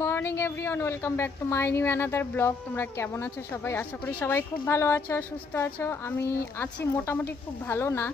Morning everyone welcome back to my new another blog তোমরা কেমন আছো সবাই? আশা করি সবাই খুব ভালো আছো সুস্থ আছো। আমি আছি মোটামুটি খুব ভালো না।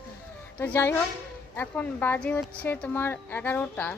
তো যাই হোক, এখন বাজে হচ্ছে তোমার এগারোটা।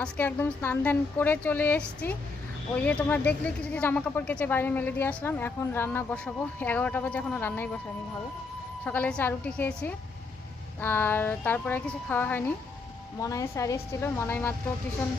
আজকে একদম স্নান ধ্যান করে চলে এসেছি। ওই যে তোমরা দেখলে কিছু কিছু জামা কাপড় কেচে বাইরে মেলে দিয়ে আসলাম। এখন রান্না বসাবো। এগারোটা বাজে এখনও রান্নাই বসাইনি ভালো। সকালে চা রুটি খেয়েছি। আর তারপরে কিছু খাওয়া হয়নি। মনায় স্যার এসেছিল। মনায় মাত্র টিউশন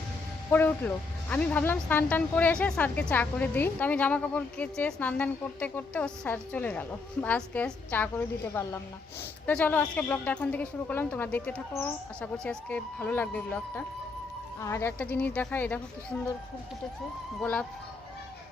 করে উঠল। আমি ভাবলাম স্নান টান করে এসে স্যারকে চা করে দিই। তো আমি জামা কাপড় কেচে স্নান টান করতে করতে ও স্যার চলে গেল। আজকে চা করে দিতে পারলাম না। তো চলো আজকে ব্লগটা এখন থেকে শুরু করলাম। তোমরা দেখতে থাকো। আশা করছি আজকে ভালো লাগবে ব্লগটা। আর একটা জিনিস দেখা, এই দেখো কি সুন্দর ফুল ফুটেছে। গোলাপ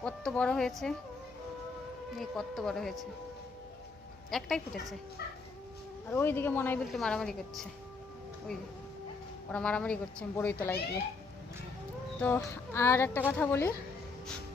কত বড় হয়েছে। এই কত বড় হয়েছে। একটাই ফুটেছে। আর ওইদিকে মনে হয় একটু মারামারি করছে। ওই ওরা মারামারি করছে বড়ই তলায় গিয়ে। তো আর একটা কথা বলি,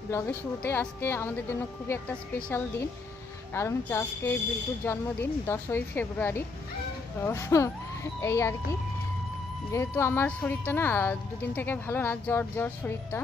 ব্লগের শুরুতে আজকে আমাদের জন্য খুবই একটা স্পেশাল দিন। কারণ হচ্ছে আজকে বিল্টুর জন্মদিন, দশই ফেব্রুয়ারি। তো এই আর কি। যেহেতু আমার শরীরটা না, দুদিন থেকে ভালো না, জ্বর জ্বর শরীরটা।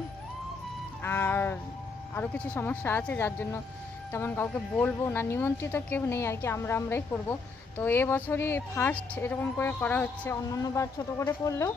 আর আরও কিছু সমস্যা আছে, যার জন্য তেমন কাউকে বলব না, নিমন্ত্রিত কেউ নেই আর কি, আমরা আমরাই করব। তো এ বছরই ফার্স্ট এরকম করে করা হচ্ছে। অন্য অন্যবার ছোটো করে করলেও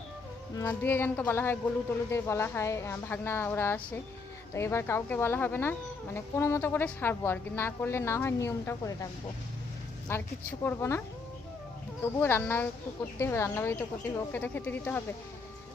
দুই একজনকে বলা হয়, গলু টলুদের বলা হয় ভাগনা ওরা আসে। তো এবার কাউকে বলা হবে না মানে কোনো মতো করে সারবো আর কি। না করলে না হয় নিয়মটা করে রাখব। আর কিচ্ছু করব না। তবুও রান্না একটু করতে হবে, রান্নাবাড়ি তো করতে হবে, ওকে তো খেতে দিতে হবে।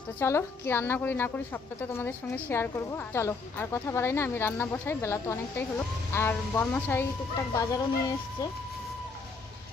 তো চলো, কি রান্না করি না করি সবটা তো তোমাদের সঙ্গে শেয়ার করব। চলো, আর কথা বাড়াই না, আমি রান্না বসাই, বেলা তো অনেকটাই হলো। আর বর্মশাই টুকটাক বাজারও নিয়ে এসছে।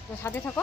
তো সাথে থাকো,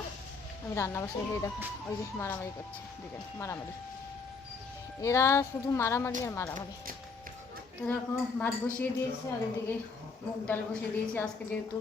আমি রান্না বসাই হয়ে দেখো ওই যে মারামারি করছে, দুজন, মারামারি। এরা শুধু মারামারি আর মারামারি। তো দেখো, ভাত বসিয়ে দিয়েছি আর এদিকে মুগ ডাল বসিয়ে দিয়েছি। আজকে যেহেতু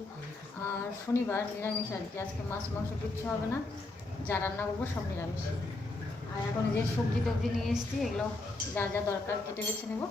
শনিবার নিরামিষ আর কি। আজকে মাছ, মাংস কিচ্ছু হবে না। যা রান্না করব সব নিরামিষ। আর এখন যে সবজি টবজি নিয়ে এসেছি, এগুলো যা যা দরকার কেটে বেছে নেব।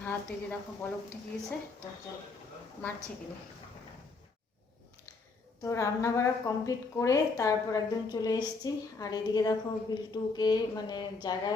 ভাত এই যে দেখো, বলক উঠে গিয়েছে তো মারছে কিনে তো রান্না বাড়া কমপ্লিট করে তারপর একদম চলে এসেছি। আর এদিকে দেখো, বিল্টুকে মানে জায়গা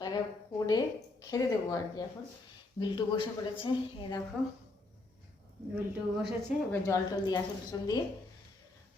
টায়গা করে খেতে দেবো আর কি এখন। বিল্টু বসে পড়েছে, এই দেখো। বিল্টু বসেছে, এবার জল টল দিয়ে, আসন টসন দিয়ে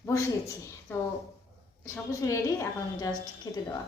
বসিয়েছি। তো সব কিছু রেডি এখন জাস্ট খেতে দেওয়া।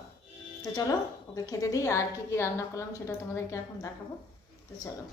তো চলো, ওকে খেতে দিই, আর কি কি রান্না করলাম সেটা তোমাদেরকে এখন দেখাবো। তো চলো।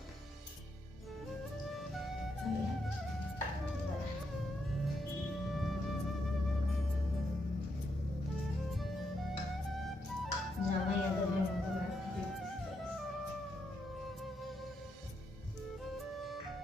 জামাই আদরের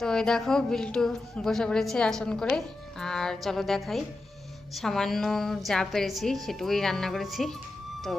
তো দেখো বিল্টু বসে পড়েছে আসন করে। আর চলো দেখাই। সামান্য যা পেরেছি সেটুকুই রান্না করেছি। তো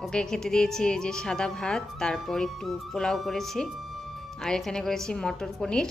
ওকে খেতে দিয়েছি যে সাদা ভাত, তারপর একটু পোলাও করেছি। আর এখানে করেছি মটর পনির।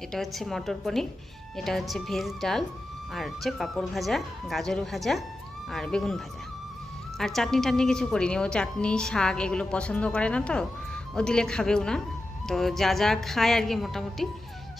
এটা হচ্ছে মটর পনির, এটা হচ্ছে ভেজ ডাল, আর হচ্ছে পাঁপড় ভাজা, গাজর ভাজা, আর বেগুন ভাজা। আর চাটনি টাটনি কিছু করিনি। ও চাটনি, শাক এগুলো পছন্দ করে না তো, ও দিলে খাবেও না। তো যা যা খায় আর কি মোটামুটি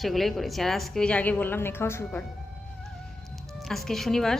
সেগুলোই করেছি। আর আজকে ওই যে আগে বললাম নে খাওয়া শুরু কর। আজকে শনিবার,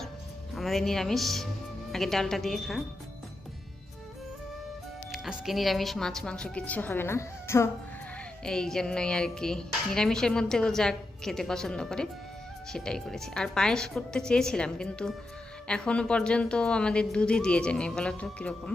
আমাদের নিরামিষ। আগে ডালটা দিয়ে খা। আজকে নিরামিষ, মাছ, মাংস কিচ্ছু হবে না। তো এই জন্যই আর কি। নিরামিষের মধ্যেও যা খেতে পছন্দ করে, সেটাই করেছি। আর পায়েস করতে চেয়েছিলাম, কিন্তু এখনও পর্যন্ত আমাদের দুধই দিয়ে যায়নি বলো তো কীরকম?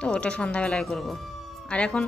তো ওটা সন্ধ্যাবেলায় করব। আর এখন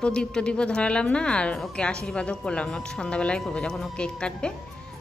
প্রদীপ টদীপও ধরালাম না, আর ওকে আশীর্বাদও করলাম। না সন্ধ্যাবেলায় করব, যখন ও কেক কাটবে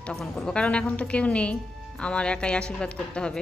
তখন করব। কারণ এখন তো কেউ নেই, আমার একাই আশীর্বাদ করতে হবে।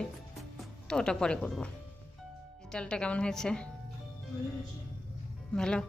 তো ওটা পরে করব। ডালটা কেমন হয়েছে? ভালো?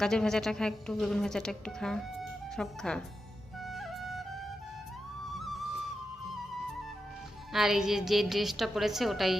গাজর ভাজাটা খা একটু, বেগুন ভাজাটা একটু খা, সব খা। আর এই যে যে ড্রেসটা পরেছে, ওটাই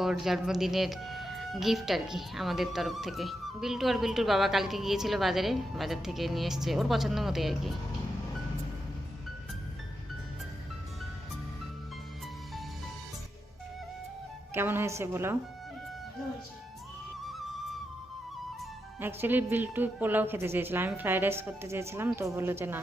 ওর জন্মদিনের গিফট আর কি, আমাদের তরফ থেকে। বিল্টু আর বিল্টুর বাবা কালকে গিয়েছিল বাজারে বাজার থেকে নিয়ে এসছে। ওর পছন্দ মতোই আর কি। কেমন হয়েছে বলো অ্যাকচুয়ালি বিল্টু পোলাও খেতে চেয়েছিলাম আমি ফ্রাইড রাইস করতে চেয়েছিলাম তো বলল যে না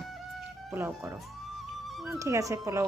পোলাও করো। ঠিক আছে পোলাও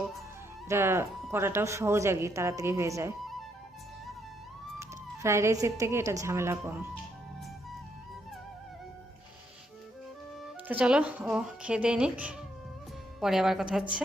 এটা করাটাও সহজ আর কি তাড়াতাড়ি হয়ে যায়। ফ্রাইড রাইসের থেকে এটা ঝামেলা কম। তো চলো ও খেয়ে দিয়ে নিক। পরে আবার কথা হচ্ছে।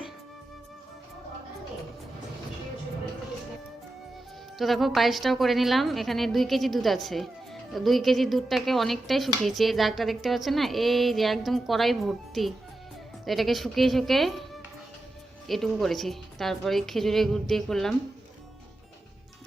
তো দেখো পায়েসটাও করে নিলাম। এখানে দুই কেজি দুধ আছে। তো দুই কেজি দুধটাকে অনেকটাই শুকিয়েছি। এই দাগটা দেখতে পাচ্ছ না? এই যে একদম কড়াই ভর্তি। তো এটাকে শুকিয়ে শুকিয়ে এটুকু করেছি। তারপরে খেজুরের গুড় দিয়ে করলাম।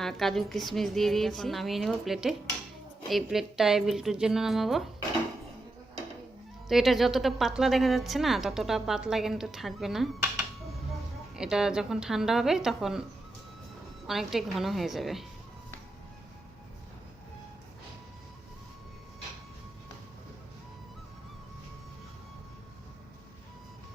আর কাজু কিশমিশ দিয়ে দিয়েছি। নামিয়ে নেব প্লেটে এই প্লেটটায় বিল্টুর জন্য নামাবো। তো এটা যতটা পাতলা দেখা যাচ্ছে না, ততটা পাতলা কিন্তু থাকবে না। এটা যখন ঠান্ডা হবে, তখন অনেকটাই ঘন হয়ে যাবে।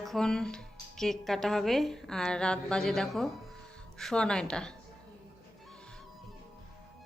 এখন কেক কাটা হবে, আর রাত বাজে দেখো, সোয়া নয়টা।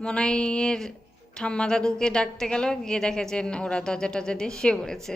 মনাইয়ের ঠাম্মা দাদুকে ডাকতে গেল, গিয়ে দেখে যে ওরা দরজা টরজা দিয়ে শুয়ে পড়েছে।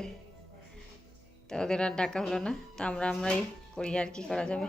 তো ওদের আর ডাকা হলো না, তা আমরা, আমরাই করি আর কি করা যাবে।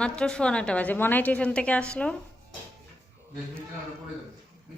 মাত্র সোয়া নয়টা বাজে হয় টিউশন থেকে আসলো।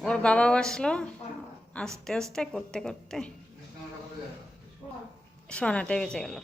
ওর বাবাও আসলো, আস্তে আস্তে, করতে করতে। সোয়া বেঁচে গেল।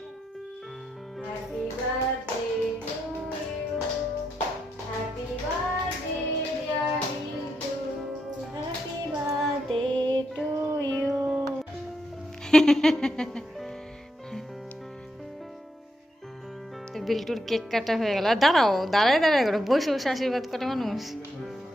বিল্টুর কেক কাটা হয়ে গেল। আর দাঁড়াও, দাঁড়ায় দাঁড়ায় করো বসে বসে আশীর্বাদ করে মানুষ।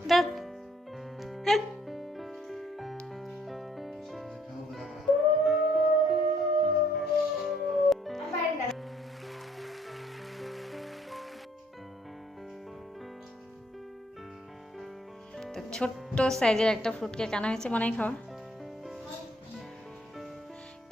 দাঁত ছোট্ট সাইজের একটা ফ্রুট কেক আনা হয়েছে মনে খাওয়া।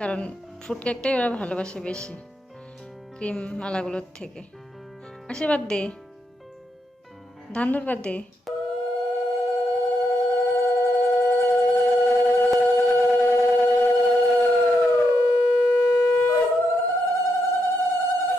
কারণ ফ্রুট কেকটাই ওরা ভালোবাসে বেশি ক্রিম মালাগুলোর থেকে। আশীর্বাদ দে ধন্যবাদ দে।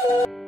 তো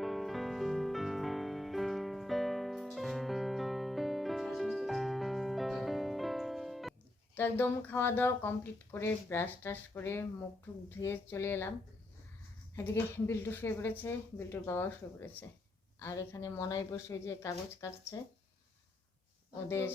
একদম খাওয়া দাওয়া কমপ্লিট করে ব্রাশ টাশ করে মুখ টুক ধুয়ে চলে এলাম। এদিকে বিল্টু শুয়ে পড়েছে, বিল্টুর বাবাও শুয়ে পড়েছে। আর এখানে মনাই বসে যে কাগজ কাটছে। ওদের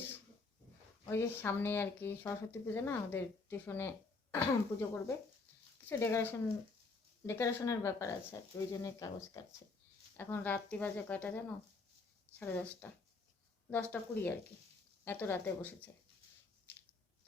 ওই যে সামনে আর কি সরস্বতী পুজো না, ওদের টিউশনে পুজো করবে। কিছু ডেকোরেশন ডেকোরেশনের ব্যাপার আছে ওই জন্যই কাগজ কাটছে। এখন রাত্রি বাজে কয়টা জানো? সাড়ে দশটা। দশটা কুড়ি আর কি। এত রাতে বসেছে।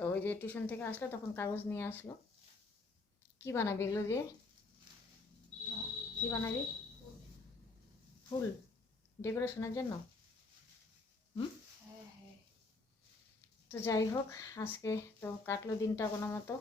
তো ওই যে টিউশন থেকে আসলো, তখন কাগজ নিয়ে আসলো। কি বানাবি এগুলো দিয়ে? কি বানাবি? ফুল ডেকোরেশনের জন্য? তো যাই হোক, আজকে তো কাটলো দিনটা কোনো মতো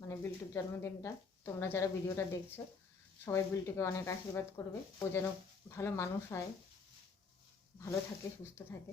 মানে বিল্টুর জন্মদিনটা। তোমরা যারা ভিডিওটা দেখছ, সবাই বিল্টুকে অনেক আশীর্বাদ করবে। ও যেন ভালো মানুষ হয়, ভালো থাকে, সুস্থ থাকে,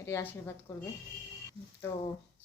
এটাই আশীর্বাদ করবে। তো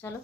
চলো।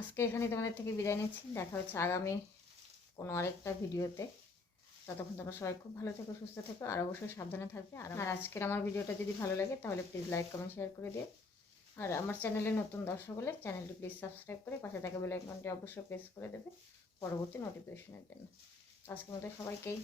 আজকে এখানে তোমাদের থেকে বিদায় নিচ্ছি। দেখা হচ্ছে আগামী কোনো আরেকটা ভিডিওতে। ততক্ষণ তোমরা সবাই খুব ভালো থেকো, সুস্থ থেকো, আর অবশ্যই সাবধানে থাকবে। আর আর আজকের আমার ভিডিওটা যদি ভালো লাগে, তাহলে প্লিজ লাইক কমেন্ট শেয়ার করে দিও। আর আমার চ্যানেলে নতুন দর্শক হলে চ্যানেলটি প্লিজ সাবস্ক্রাইব করে পাশে থাকা বেল আইকনটি অবশ্যই প্রেস করে দেবে পরবর্তী নোটিফিকেশনের জন্য। আজকের মতো সবাইকেই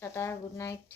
টাটা গুড নাইট